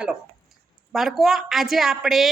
ચાલો બાળકો આજે આપણે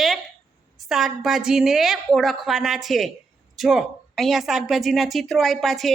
શાકભાજીને ઓળખવાના છે. જો અહીંયા શાકભાજીના ચિત્રો આપ્યા છે.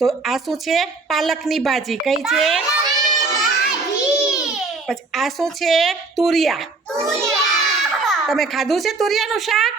તો આ શું છે? પાલકની ભાજી. કઈ છે? પછી આ શું છે? તુરિયા. તમે ખાધું છે તુરિયાનું શાક?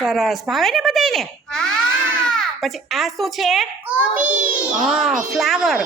સરસ. ભાવે ને બધાને પછી આ શું છે? હા ફ્લાવર.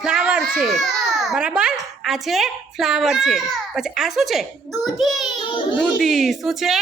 ફ્લાવર છે. બરાબર? આ છે ફ્લાવર છે. પછી આ શું છે? દૂધી. શું છે?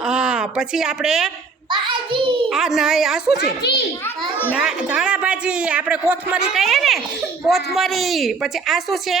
હા પછી આપણે આ ના આ શું છે? ધાણા ભાજી. આપણે કોથમરી કહીએ ને? કોથમરી. પછી આ શું છે?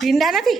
ભીંડા. નથી?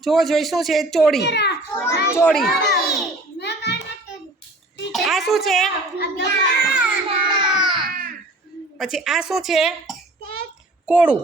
જો જોઈ શું છે? ચોળી. ચોળી. આ શું છે? પછી આ શું છે? કોળું.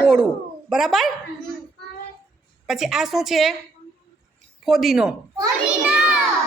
કોળું. બરાબર? પછી આ શું છે? ફોદીનો.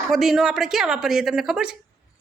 ફોદીનો. આપણે ક્યાં વાપરીએ? તમને ખબર છે?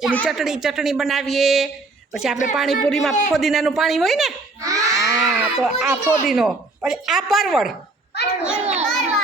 એની ચટણી ચટણી બનાવીએ. પછી આપણે પાણીપુરીમાં ફોદીનાનું પાણી હોય ને? હા તો આ ફોદીનો. પછી આ પરવળ.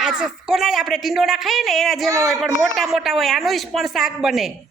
આ છે કોના આપણે ટીંડોળા ખાઈએ ને એના જેવા હોય પણ મોટા મોટા હોય. આનું જ પણ શાક બને.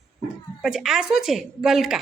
પછી આ શું છે? ગલકા.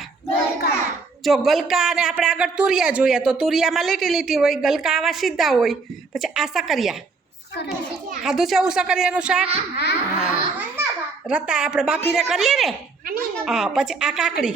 જો ગલકા અને આપણે આગળ તુરિયા જોઈએ તો તુરિયામાં લીટી લીટી હોય ગલકા આવા સીધા હોય પછી આ સકરિયા. ખાધું છે એવું સકરિયાનું શાક? રતા આપણે બાફીને કરીએ ને? હા પછી આ કાકડી.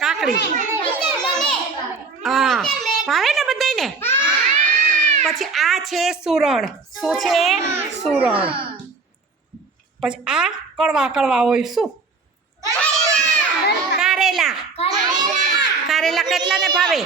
કાકડી. હા. ભાવે ને બધાને પછી આ છે સુરણ. શું છે? સુરણ. પછી આ કડવા કડવા હોય શું કારેલા કારેલા કેટલાને ભાવે?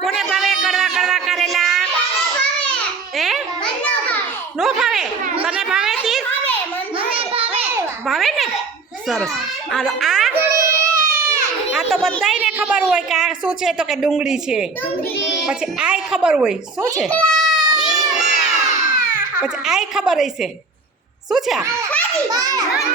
કોને ભાવે? કડવા કડવા કારેલા એ નો ભાવે? તને ભાવે તીર ભાવે. ને? સરસ. હાલો આ? આ તો બધાને ખબર હોય કે આ શું છે? તો કે ડુંગળી છે. પછી આય ખબર હોય. શું છે? પછી આય ખબર હશે. શું છે આ?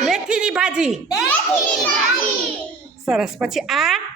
મેથીની ભાજી. સરસ. પછી આ?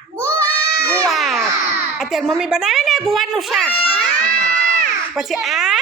અત્યારે મમ્મી બનાવે ને ગુવારનું શાક. પછી આ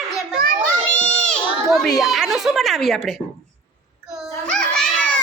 કોબી. આનું શું બનાવીએ આપણે?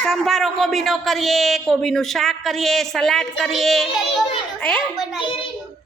સંભારો કોબીનો કરીએ, કોબીનું શાક કરીએ, સલાડ કરીએ. એ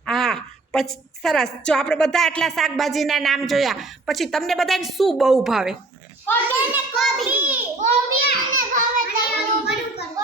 હા. પછી સરસ. જો આપણે બધા આટલા શાકભાજીના નામ જોયા, પછી તમને બધાને શું બહુ ભાવે?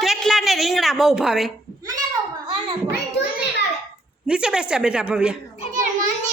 કેટલાને રીંગણા બહુ ભાવે? નીચે બેસ્યા બેટા ભવ્ય.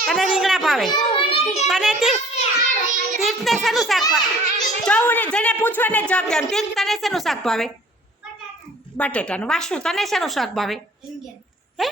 તને રીંગણા ભાવે. તને તીર્થ તીર્થને શેનું શાક ભાવે? જવું જેને પૂછવાને જવાબ દેવાનું તીર્થ તને શેનું શાક ભાવે? બટેટાનું. વાસુ તને શેનું શાક ભાવે? હે?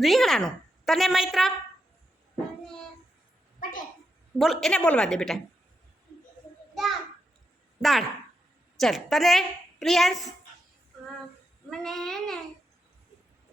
રીંગણાનું. તને મૈત્ર? બોલ, એને બોલવા દે બેટા. દાળ. ચાલ, તને પ્રિયાંશ? મને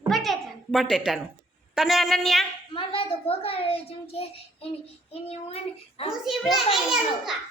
હે બટેટા બટેટાનું. તને અનન્યા મારા તો કોકા જેમ છે એની એની હું ખુશી બના લુકા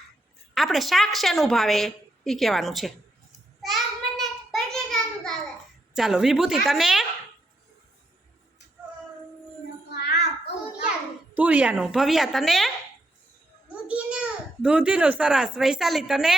આપણે શાક શેનું ભાવે? એ કહેવાનું છે. શાક મને બટેટાનું ભાવે. ચાલો વિભૂતિ તને? તુરિયાનું. ભવ્યા તને? દૂધીનું. દૂધીનું સરસ. વૈશાલી તને?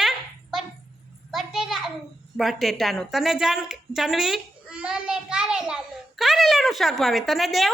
બટેટાનું. બટેટાનું. તને જાન જાનવી? મને કારેલાનું. કારેલાનું શાક ભાવે. તને દેવ?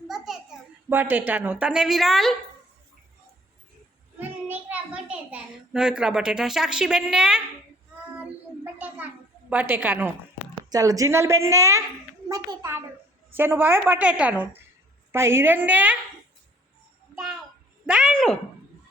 બટેટાનું. બટેટાનું. તને વિરાલ? નોકરા બટેટા. સાક્ષીબેનને? ને બટેકાનું ચાલો જીનલબેનને? ને શેનું ભાવે? બટેટાનું. ભાઈ હિરણને ને દાળનું.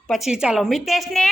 પછી ચાલો મિતેશને?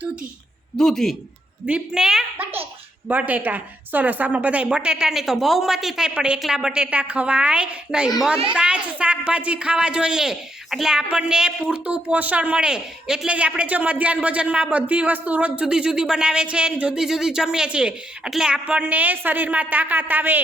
દૂધી. દૂધી. દીપને? બટેટા. બટેટા. સરસ, આમાં બધાય બટેટાની તો બહુમતી થાય, પણ એકલા બટેટા ખવાય નહીં. બધા જ શાકભાજી ખાવા જોઈએ. એટલે આપણને પૂરતું પોષણ મળે. એટલે જ આપણે જો મધ્યાહન ભોજનમાં બધી વસ્તુ રોજ જુદી જુદી બનાવે છે જુદી જુદી જમીએ છીએ. એટલે આપણને શરીરમાં તાકાત આવે,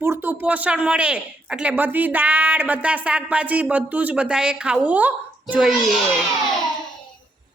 પૂરતું પોષણ મળે. એટલે બધી દાળ, બધા શાકભાજી બધું જ બધાએ ખાવું જોઈએ.